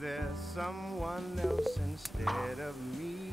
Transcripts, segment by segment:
there someone else instead of me?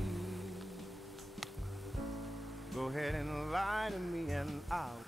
Go ahead and lie to me and I'll.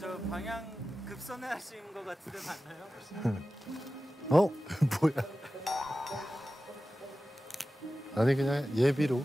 저 방향 급선회 하신 것 같은데 맞나요? 어? 뭐야? 아니 그냥 예비로.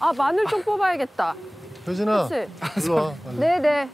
아 마늘 좀 뽑아야겠다. 효진아? 일로 와. 네네.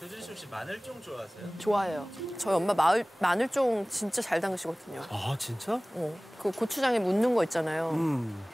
대준 씨 혹시 마늘종 좋아하세요? 좋아해요. 저희 엄마 마을, 마늘종 진짜 잘 담그시거든요. 아 진짜? 어, 그 고추장에 묻는 거 있잖아요. 음.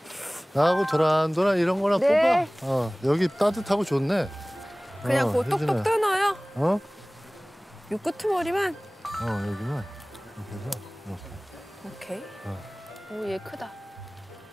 나하고 도란도란 이런 거나 네. 뽑아. 어, 여기 따뜻하고 좋네. 그냥 어, 그거 똑똑. 떼어놔요. 어? 요 끄트머리만. 어, 여기만. 이렇게 해서. 이렇게. 오케이. 오얘 크다.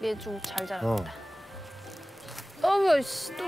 얘 좀잘 어. 자랐다. 어머 씨 또.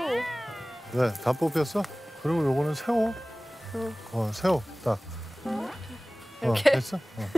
왜? 다 뽑혔어? 그리고 요거는 새우. 응. 어, 새우. 딱. 이렇게? 어, 됐어? 어.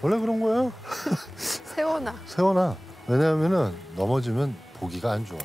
원래 그런 거야. 세워놔. 세워놔. 왜냐하면은 넘어지면 보기가 안 좋아.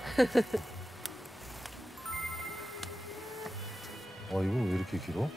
어, 이거 왜 이렇게 길어?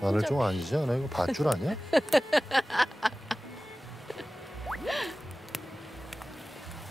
마늘종 아니지 않아? 이거 밧줄 아니야?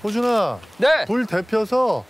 호준아, 네. 불 데펴서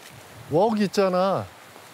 웍 있잖아.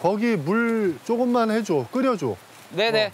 거기 물 조금만 해줘. 끓여줘. 네네.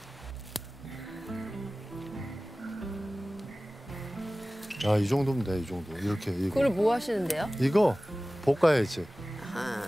아, 이 정도면 돼, 이 정도. 이렇게, 이거. 그걸 뭐 하시는데요? 이거 볶아야지. 아,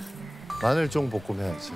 마늘종 볶음 해야지.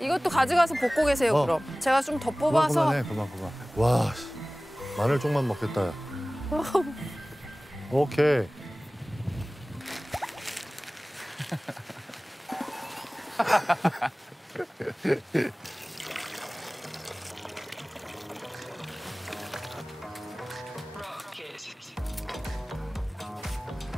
이것도 가져가서 볶고 계세요, 어. 그럼. 제가 좀더 그만, 뽑아서. 그만해, 그만, 그만. 와, 씨. 마늘종만 먹겠다. 야. 오케이.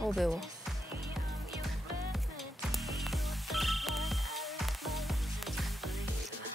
어, 매워.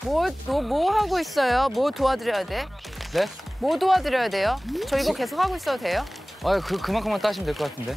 뭐, 뭐, 뭐 하고 있어요? 뭐 도와드려야 돼? 네? 뭐 도와드려야 돼요? 저 이거 계속 하고 있어도 돼요? 아, 그 그만큼만 따시면 될 것 같은데.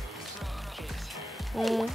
음.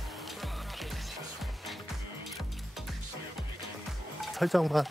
살짝만, 한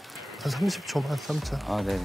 30초만 삶자. 아, 네네.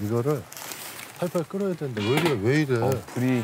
이거를 팔팔 끓여야 되는데 왜 이래, 왜 이래. 어, 불이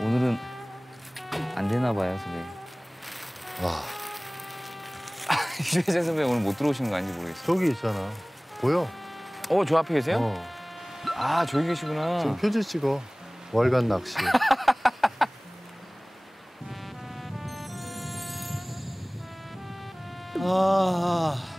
오늘은 안 되나 봐요, 선배님. 와, 유재재 선배 오늘 못 들어오시는 거 아닌지 모르겠어요. 저기 있잖아. 보여? 어, 저 앞에 계세요? 어. 아, 저기 계시구나. 지금 표지 찍어. 월간 낚시. 아.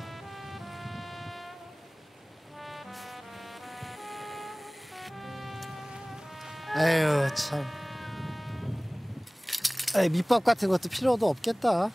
에이, 밑밥 같은 것도 필요도 없겠다.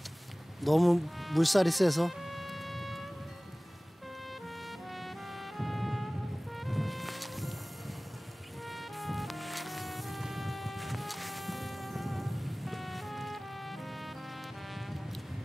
너무 물살이 세서.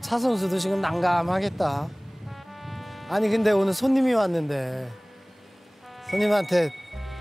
차 선수도 지금 난감하겠다. 아니 근데 오늘 손님이 왔는데 손님한테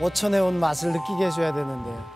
어천에 온 맛을 느끼게 해줘야 되는데.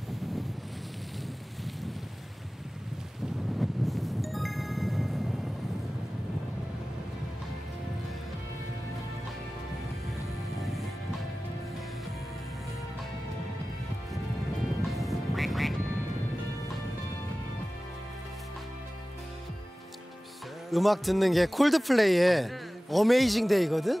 음악 듣는 게 콜드플레이의 어메이징 데이거든?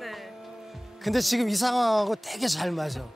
근데 지금 이 상황하고 되게 잘 맞아.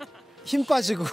힘 빠지고.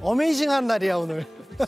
어메이징한 날이야, 오늘.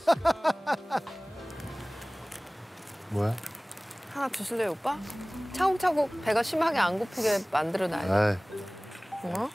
뭐야? 하나 주실래요, 오빠? 차곡차곡 배가 심하게 안 고프게 만들어놔요. 어?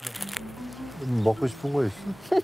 먹고 싶은 거 있어?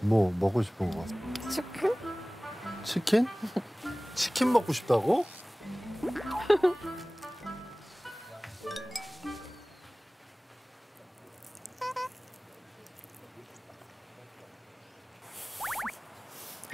뭐 먹고 싶은 거? 치킨? 치킨? 치킨 먹고 싶다고?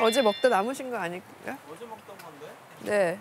어제 먹다 남으신 거 아닐까? 어제 먹던 건데? 네.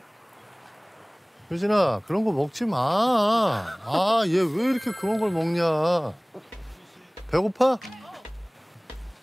효진아 그런 거 먹지 마. 아 얘 왜 이렇게 그런 걸 먹냐. 배고파?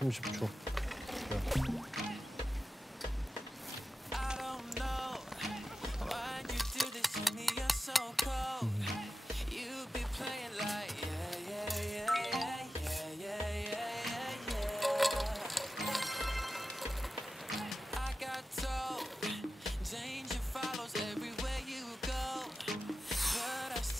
30초.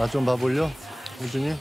맛 좀 봐볼려? 효진이?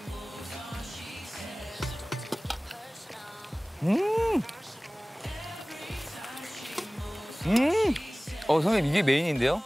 어 선생님 이게 메인인데요?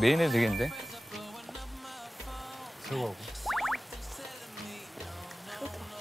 메인 해도 되겠는데? 새우하고.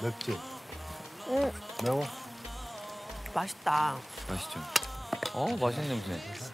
맵지? 음. 매워? 맛있다. 맛있죠? 어 맛있는 냄새.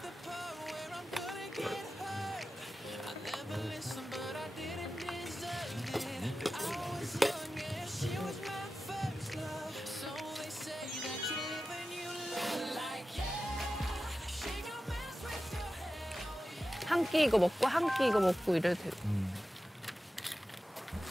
한 끼 이거 먹고 한 끼 이거 먹고 이래도 되고.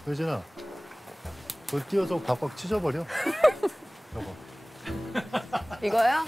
효진아, 그걸 띄어서 박박 찢어버려. 저거. 이거요?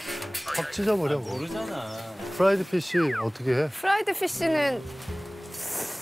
확 찢어버려. 그거. 모르잖아. Fried fish 어떻게 해? Fried fish는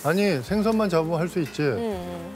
아니 생선만 잡으면 할 수 있지. 음.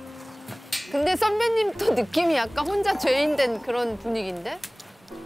근데 선배님 또 느낌이 약간 혼자 죄인 된 그런 분위기인데?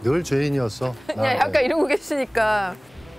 늘 죄인이었어. 그냥 나한테. 약간 이러고 계시니까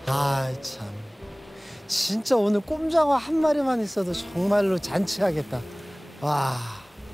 아이 참. 진짜 오늘 꼼장어 한 마리만 있어도 정말로 잔치하겠다. 와,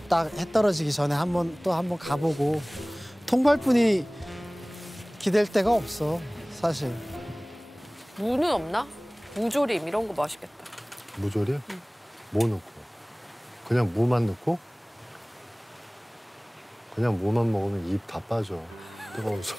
딱 해 떨어지기 전에 한번 또 한번 가보고 통발뿐이 기댈 데가 없어 사실. 무는 없나? 무조림 이런 거 맛있겠다. 무조리? 뭐 넣고? 그냥 무만 넣고? 그냥 무만 먹으면 입 다 빠져. 뜨거워서.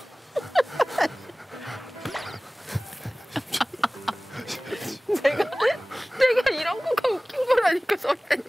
내가 이런 거가 웃긴 거라니까 선배님.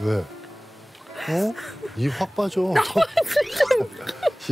왜? 어? 입확 빠져.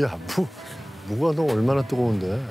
야, 무, 무가 너 얼마나 뜨거운데?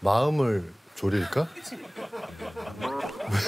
마음을 졸일까?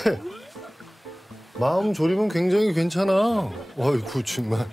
왜? 마음 졸이면 굉장히 괜찮아. 어이구, 정말.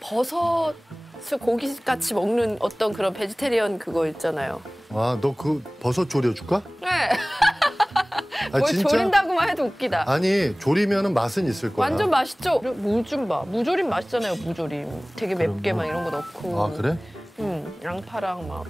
버섯을 고기같이 먹는 어떤 그런 베지테리언 그거 있잖아요. 아, 너 그 버섯 졸여줄까? 네. 아, 뭘 조린다고만 해도 웃기다. 아니, 졸이면 맛은 있을 거야. 완전 맛있죠? 무 좀 봐. 무조림 맛있잖아요, 무조림. 되게 맵게 막 뭐- 이런 거 넣고. 아, 그래? 응, 양파랑 막.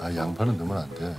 아 양파는 넣으면 안 돼.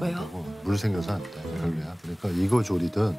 왜요? 물 생겨서 안 돼. 별로야. 그러니까 이거 조리든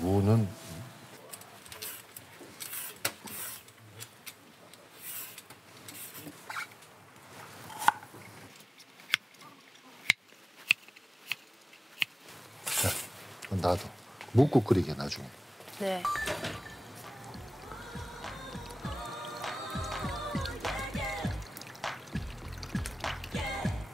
무는 자, 그건 놔둬. 묵국 끓이게 나중에. 네.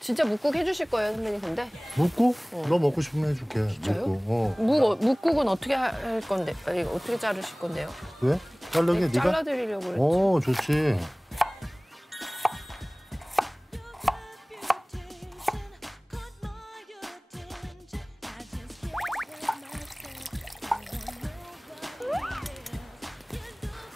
진짜 묵국 해주실 거예요, 선배님, 근데? 묵국? 너 먹고 싶으면 해줄게. 진짜요? 묵국. 어. 묵, 어- 묵국은 어떻게 할 건데? 아, 이거 어떻게 자르실 건데요? 왜? 잘라게 네가? 잘라드리려고 그랬지. 어, 좋지.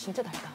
진짜 달다.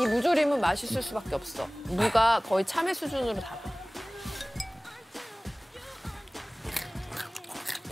이 무조림은 맛있을 수밖에 없어. 무가 거의 참외 수준으로 달아.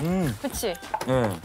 음, 그치? 네.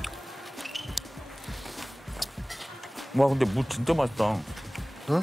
와 근데 무 진짜 맛있다. 응?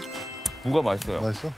무가 맛있어요. 맛있어?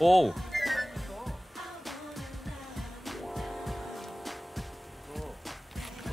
오.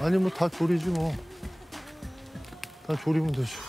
아니 뭐 다 조리지 뭐. 다 조리면 되죠.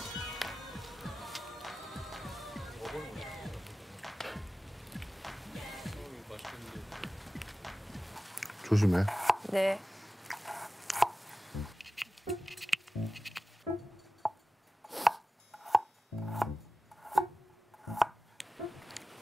조심해. 네.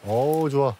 어우 좋아.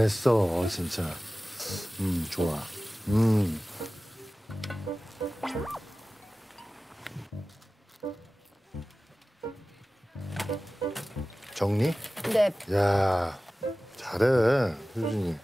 잘했어 진짜. 음 좋아. 음. 정리? 네. 야 잘해 효진이.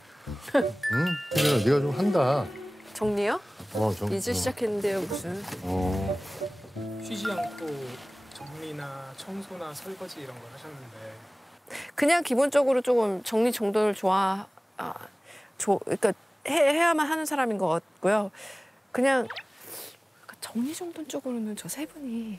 응? 효진아 네가 좀 한다. 정리요? 어, 정, 이제 어. 시작했는데요, 무슨. 어. 쉬지 않고 정리나 청소나 설거지 이런 걸 하셨는데 그냥 기본적으로 조금 정리 정돈을 좋아, 아, 조, 그러니까 해, 해야만 하는 사람인 것 같고요. 그냥 정리 정돈 쪽으로는 저 세 분이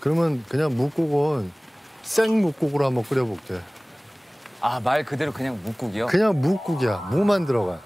그러면 그냥 묵국은 생 묵국으로 한번 끓여볼게. 아 말 그대로 그냥 묵국이요? 그냥 묵국이야. 무만 들어가.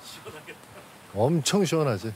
엄청 시원하지.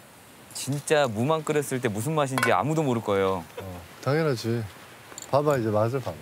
진짜 무만 끓였을 때 무슨 맛인지 아무도 모를 거예요. 어, 당연하지. 봐봐 이제 맛을 봐봐.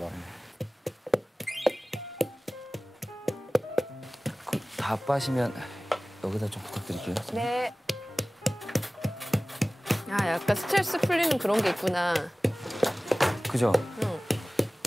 다 빠시면 여기다 좀 부탁드릴게요. 네. 아, 약간 스트레스 풀리는 그런 게 있구나. 그죠? 응.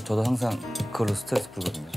저도 항상 그걸로 스트레스 풀거든요.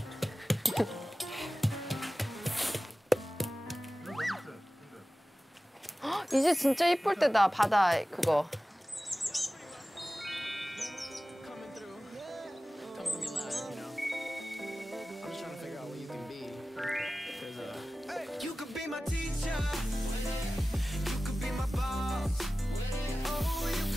이제 진짜 이쁠 때다, 바다 그거.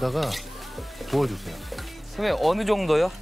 여기다가 부어주세요. 선생님 어느 정도요?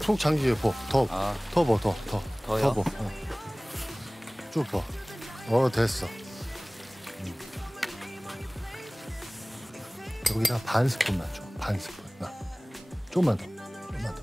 푹 잠기게 부어. 더, 아. 더 부어, 더, 더. 더요? 더 부어. 어. 쭉 부어. 어, 됐어. 음. 여기다 반 스푼만 줘. 반 스푼. 나. 조금만 더. 조금만 더.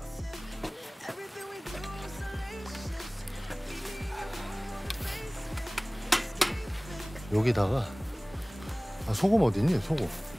여기다가 아, 소금 어딨니? 소금.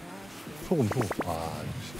소금, 소금. 아, 역시.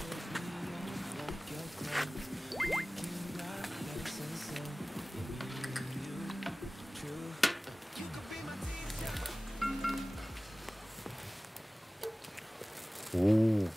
오.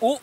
오?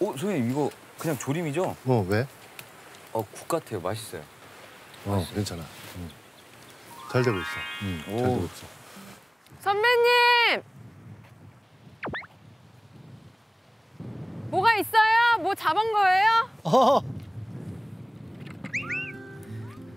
오 선생님 이거 그냥 조림이죠? 어, 왜? 어 국 같아요. 맛있어요. 어, 괜찮아. 응. 잘 되고 있어. 응, 잘 오. 되고 있어. 선배님! 뭐가 있어요? 뭐 잡은 거예요? 어.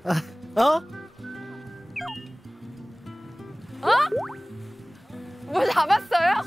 아, 어? 뭐 잡았어요?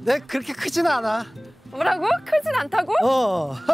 내 그렇게 크진 않아. 뭐라고? 크진 않다고? 어.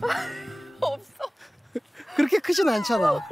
그렇게 크진 않잖아.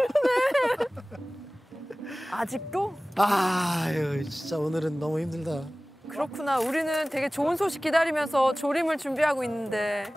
아직도? 아유, 진짜 오늘은 너무 힘들다. 그렇구나. 우리는 되게 좋은 소식 기다리면서 조림을 준비하고 있는데.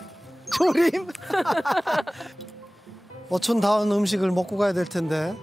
조림? 어촌다운 음식을 먹고 가야 될 텐데.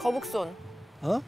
거북손. 어?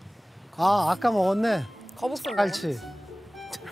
아, 아까 먹었네. 거북손. 깔치.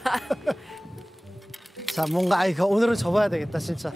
자, 뭔가 아이 그 오늘은 접어야 되겠다, 진짜.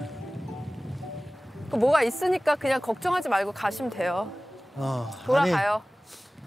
그 뭐가 있으니까 그냥 걱정하지 말고 가시면 돼요. 어. 돌아가요.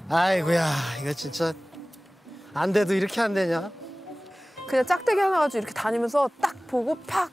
아니, 아이고야, 이거 진짜 안 돼도 이렇게 안 되냐? 그냥 짝대기 하나 가지고 이렇게 다니면서 딱 보고 팍,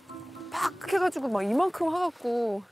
막 해가지고 막 이만큼 하갖고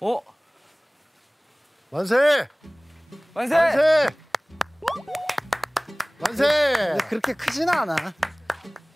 어? 만세! 만세! 만세! 만세! 근데 그렇게 크진 않아.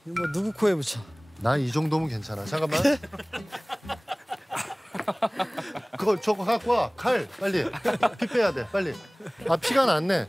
이거 뭐 누구 코에 붙여? 나 이 정도면 괜찮아. 잠깐만. 그거 저거 갖고 와. 칼 빨리. 피 빼야 돼. 빨리. 아 피가 났네.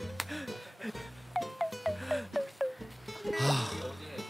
아,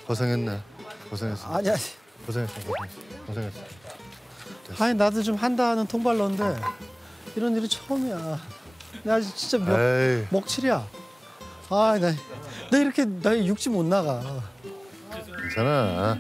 고생했네. 고생했어. 아니 아니. 고생했어. 고생했어. 고생했어. 아니 나도 좀 한다 하는 통발러인데 이런 일이 처음이야. 나 진짜 몇 에이. 먹칠이야. 아, 나, 나 이렇게 나 육지 못 나가. 괜찮아.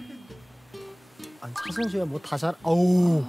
차선수야 뭐 다 잘. 아우.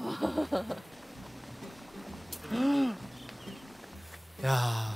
야.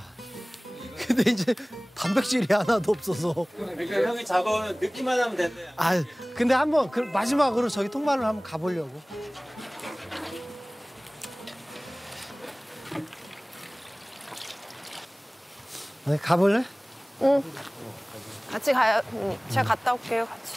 근데 이제 단백질이 하나도 없어서. 그러니까 형이 잡아오는 느낌만 하면 된대. 아, 근데 한번 그 마지막으로 저기 통발로 한번 가보려고. 아니 가볼래? 응. 같이 가요. 응. 제가 갔다 올게요. 같이.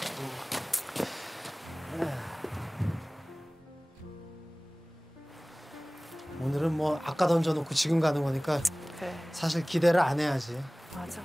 아까 던져놓고 지금 가는 거니까 그래. 사실 기대를 안 해야지. 맞아.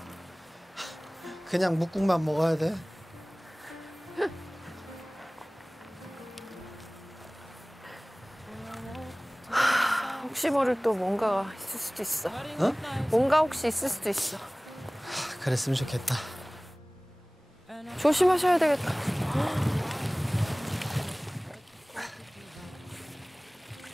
그냥 묵국만 먹어야 돼. 혹시 모를 또 뭔가가 있을 수도 있어. 어? 뭔가 혹시 있을 수도 있어. 그랬으면 좋겠다. 조심하셔야 되겠다.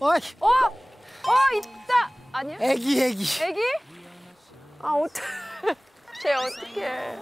어이, 어! 어, 있다! 아니야? 애기 애기. 애기? 아, 어떡해. 쟤 어떡해.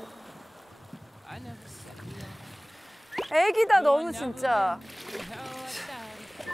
애기다, 너무 진짜.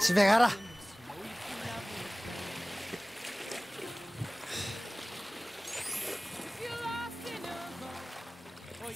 집에 가라.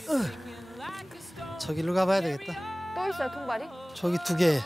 으, 저기로 가봐야 되겠다. 또 있어요, 통발이? 저기 두 개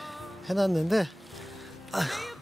해놨는데. 아휴.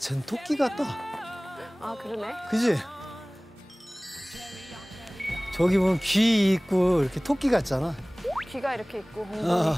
쟨 토끼 같다. 아, 그러네. 그지? 저기 보면 귀 있고 이렇게 토끼 같잖아. 귀가 이렇게 있고, 엉덩이. 어,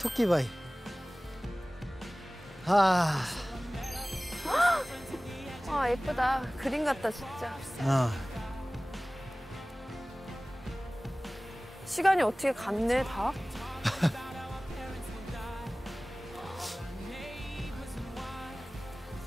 토끼 바위. 아, 아, 예쁘다. 그림 같다, 진짜. 어. 시간이 어떻게 갔네, 다?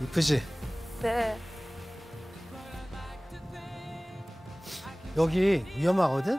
이쁘지? 네. 여기 위험하거든?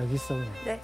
여기 있어 그냥. 네.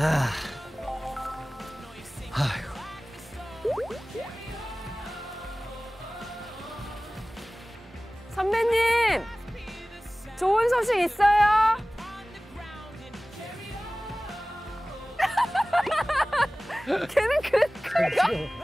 야.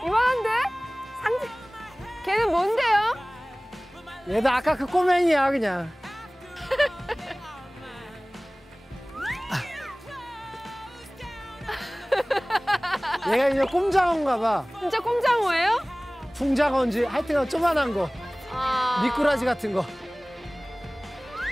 이만한데? 상대 걔는 뭔데요? 얘도 아까 그 꼬맹이야 그냥. 얘가 이제 꼼장어인가 봐. 진짜 꼼장어예요? 풍장어인지 하여튼 조만한 거. 아. 미꾸라지 같은 거.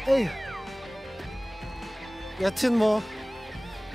에휴. 여튼 뭐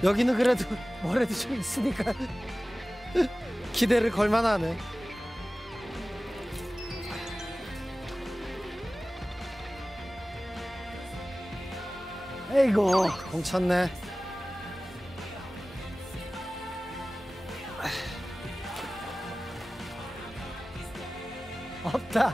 여기는 그래도 뭐래도 좀 있으니까 기대를 걸만하네. 에이고 공쳤네. 없다.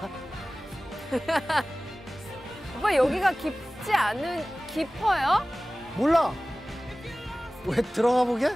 오빠 여기가 깊지 않은 깊어요? 몰라. 왜 들어가 보게?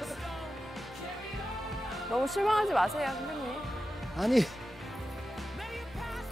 너무 실망하지 마세요, 선배님. 아니.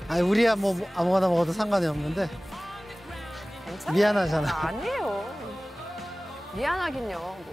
아니 우리야 뭐 아무거나 먹어도 상관이 없는데 괜찮아요. 미안하잖아. 아니에요. 미안하긴요. 뭐.